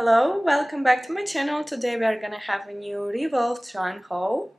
Hello, welcome back to my channel. Today we are gonna have a new Revolve Tron haul.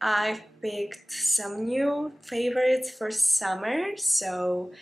I've picked some new favorites for summer, so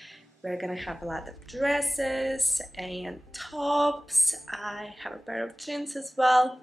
we're gonna have a lot of dresses and tops. I have a pair of jeans as well.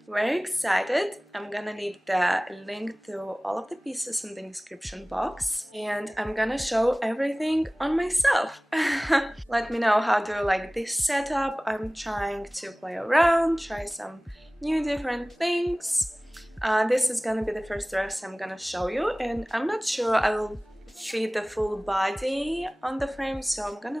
Very excited. I'm gonna leave the link to all of the pieces in the description box and I'm gonna show everything on myself. Let me know how do you like this setup. I'm trying to play around, try some new different things. Uh, this is gonna be the first dress I'm gonna show you and I'm not sure I will fit the full body on the frame so I'm gonna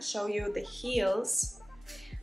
show you the heels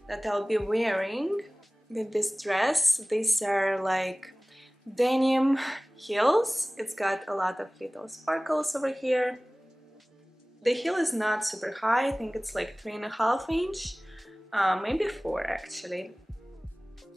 that I'll be wearing with this dress. These are like denim heels. It's got a lot of little sparkles over here. The heel is not super high, I think it's like three and a half inch, uh, maybe four actually.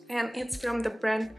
And it's from the brand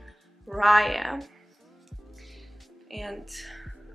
Raye. And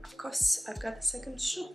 of course I've got a second shoe.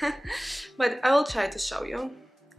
but I will try to show you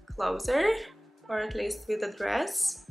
closer or at least with the dress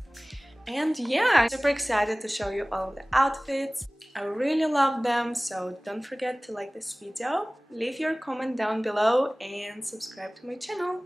and yeah I'm super excited to show you all of the outfits I really love them so don't forget to like this video leave your comment down below and subscribe to my channel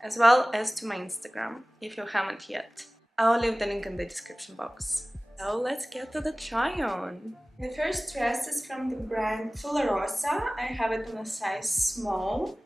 as well as to my Instagram if you haven't yet I'll leave the link in the description box so let's get to the try on the first dress is from the brand Tularosa. I have it in a size small.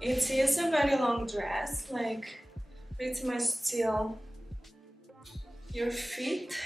It is a very long dress, like pretty much till your feet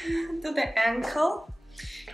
to the ankle.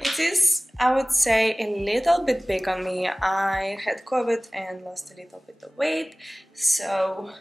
It is, I would say, a little bit big on me. I had COVID and lost a little bit of weight, so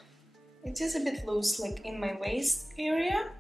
it is a bit loose like in my waist area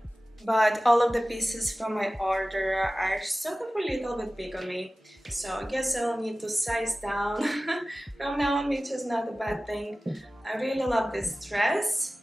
but all of the pieces from my order are sort of a little bit big on me so I guess I'll need to size down from now on which is not a bad thing I really love this dress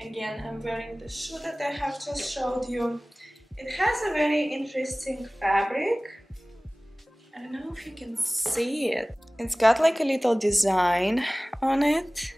again I'm wearing the shoe that I have just showed you. It has a very interesting fabric. I don't know if you can see it. It's got like a little design on it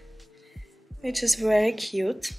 which is very cute.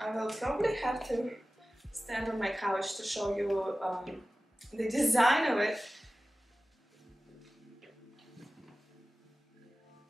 I will probably have to stand on my couch to show you um, the design of it.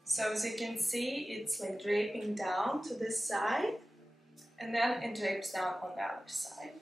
So as you can see, it's like draping down to this side and then it drapes down on the other side.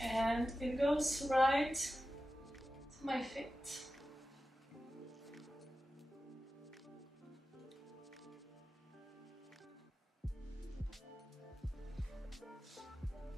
And it goes right to my feet.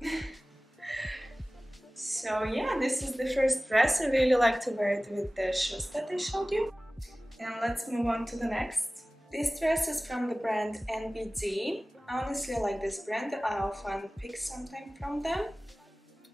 so yeah, this is the first dress. I really like to wear it with the shoes that I showed you. And let's move on to the next. This dress is from the brand NBD. Honestly, like this brand. I often pick something from them.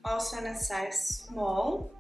Also in a size small.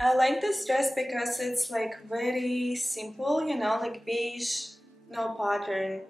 I like this dress because it's like very simple, you know, like beige, no pattern,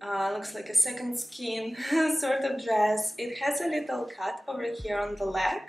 uh, looks like a second skin sort of dress. It has a little cut over here on the leg.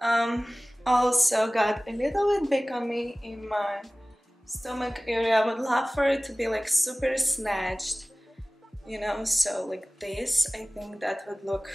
Um, also got a little bit big on me in my stomach area. I would love for it to be like super snatched, you know, so like this. I think that would look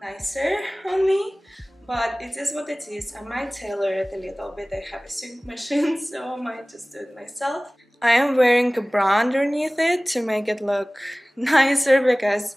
nicer on me but it is what it is. I might tailor it a little bit. I have a sewing machine, so I might just do it myself. I am wearing a bra underneath it to make it look nicer because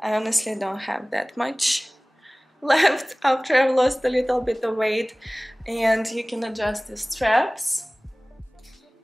I honestly don't have that much left after I've lost a little bit of weight and you can adjust the straps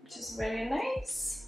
which is very nice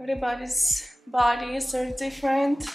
everybody's bodies are different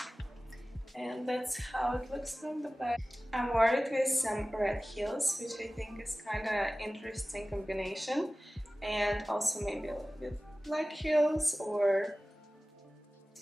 and that's how it looks from the back I wore it with some red heels which I think is kind of interesting combination and also maybe a little bit black heels or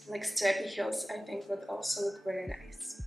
like strappy heels I think would also look very nice.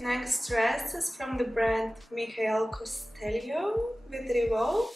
Next dress is from the brand Michael Costello with Revolve.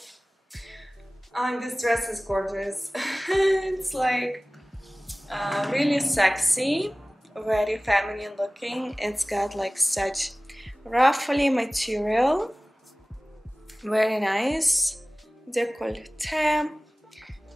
Um, this dress is gorgeous. it's like uh, really sexy, very feminine looking. It's got like such ruffly material, very nice decollete,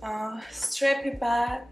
uh, strappy back,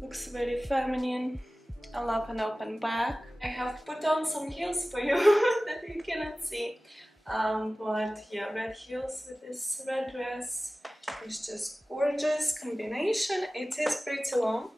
looks very feminine. I love an open back. I have put on some heels for you that you cannot see. Um, but yeah, red heels with this red dress is just gorgeous combination. It is pretty long,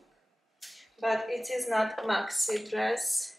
but it is not maxi dress.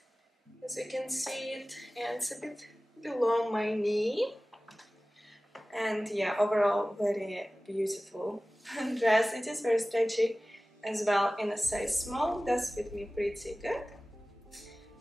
As you can see it, and it's a bit below my knee. And yeah, overall very beautiful dress. It is very stretchy as well in a size small. Does fit me pretty good.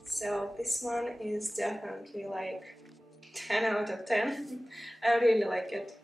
So this one is definitely like 10 out of 10. I really like it.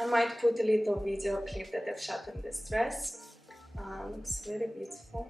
I might put a little video clip that I've shot in this dress. Uh, looks very beautiful.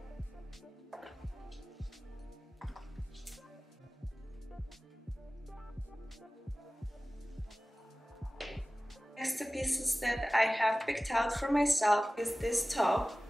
Next two pieces that I have picked out for myself is this top.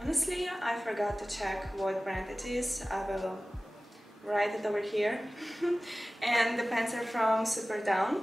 Honestly, I forgot to check what brand it is. I will write it over here. and the pants are from Super Superdown,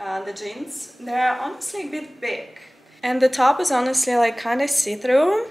uh, the jeans. They're honestly a bit big. And the top is honestly like kind of see-through.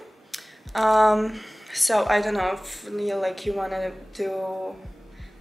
Um, so I don't know if you like you wanna do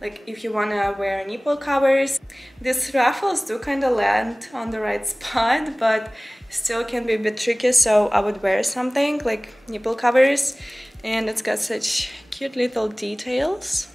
like if you wanna wear nipple covers. These ruffles do kind of land on the right spot, but still can be a bit tricky. So I would wear something like nipple covers, and it's got such cute little details.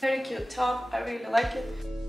Very cute top, I really like it.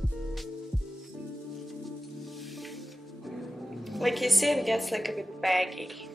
Like you see, it gets like a bit baggy.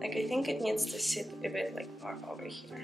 Like I think it needs to sit a bit like more over here.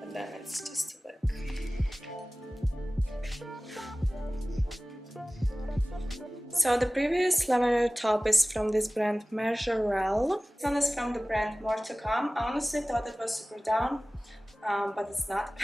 But then it's just a look. So the previous lavender top is from this brand Majorelle. This one is from the brand More to Come. I honestly thought it was Superdown, um, but it's not.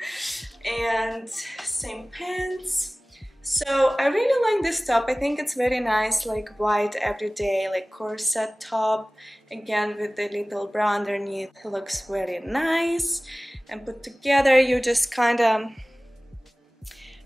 and same pants. So I really like this top. I think it's very nice, like white everyday, like corset top. Again, with the little bra underneath, it looks very nice. And put together, you just kind of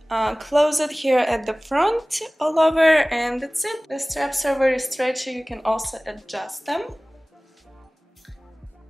uh, close it here at the front all over and that's it. The straps are very stretchy, you can also adjust them.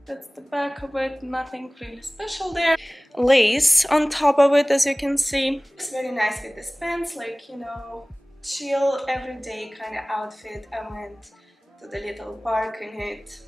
That's the back of it, nothing really special there. Lace on top of it, as you can see. It's very nice with this pants, like, you know, chill, everyday kind of outfit. I went to the little park in it.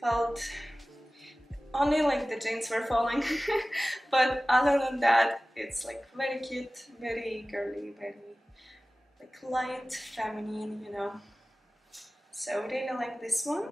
Felt only like the jeans were falling. but other than that, it's like very cute, very girly, very like light, feminine, you know. So really like this one.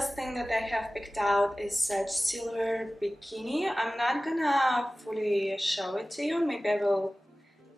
Last thing that I have picked out is such silver bikini. I'm not gonna fully show it to you, maybe I will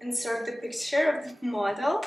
insert the picture of the model.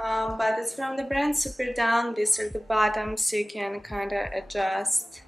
Um, but it's from the brand Superdown. These are the bottoms, so you can kind of adjust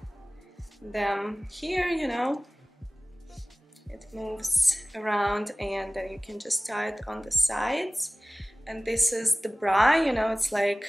them here, you know. It moves around and then you can just tie it on the sides. And this is the bra, you know, it's like,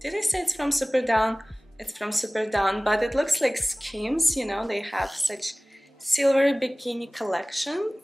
did I say it's from Superdown? It's from Superdown, but it looks like Skims, you know, they have such silver bikini collection.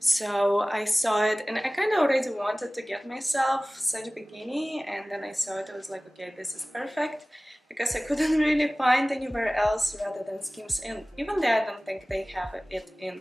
So I saw it and I kind of already wanted to get myself such a bikini and then I saw it, I was like, okay, this is perfect because I couldn't really find anywhere else rather than Skims and even there I don't think they have it in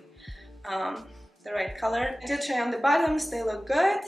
um, the right color. I did try on the bottoms, they look good,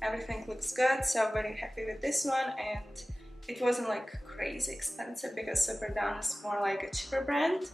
everything looks good, so very happy with this one and it wasn't like crazy expensive because Superdown is more like a cheaper brand.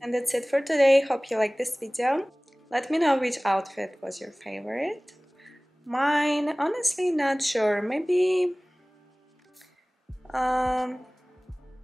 And that's it for today. Hope you liked this video. Let me know which outfit was your favorite. Mine, honestly not sure. Maybe... Um,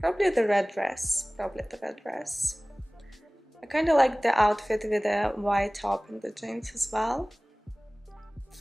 probably the red dress. Probably the red dress. I kind of like the outfit with the white top and the jeans as well.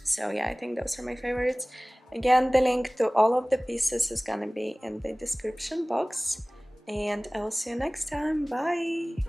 So yeah, I think those are my favorites. Again, the link to all of the pieces is gonna be in the description box. And I will see you next time. Bye!